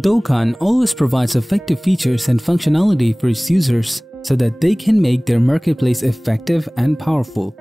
Dokan always provides effective features and functionality for its users so that they can make their marketplace effective and powerful.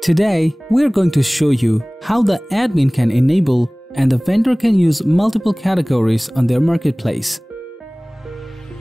Today, we are going to show you how the admin can enable and the vendor can use multiple categories on their marketplace.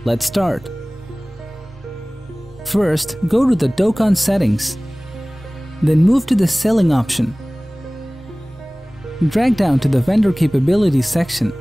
Let's start. First, go to the Dokan settings. Then move to the selling option. Drag down to the vendor capabilities section.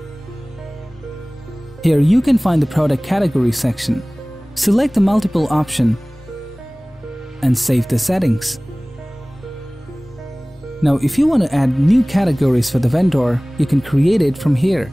Here you can find the product category section. Select the multiple option and save the settings. Now if you want to add new categories for the vendor, you can create it from here.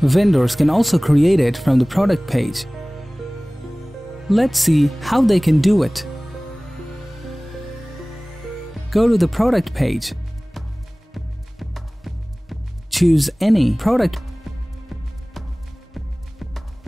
Vendors can also create it from the product page. Let's see how they can do it. Go to the product page. Choose any product.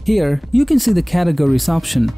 Here, you can see the categories option.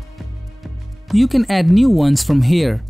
You can add new ones from here.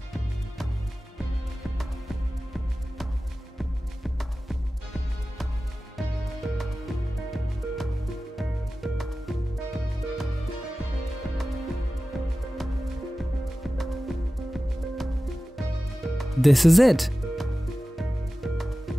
This is it.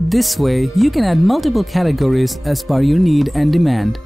This way, you can add multiple categories as per your need and demand.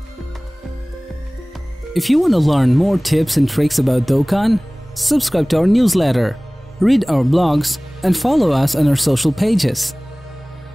If you want to learn more tips and tricks about Dokan, subscribe to our newsletter, read our blogs, and follow us on our social pages.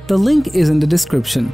The link is in the description.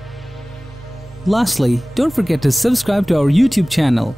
Lastly, don't forget to subscribe to our YouTube channel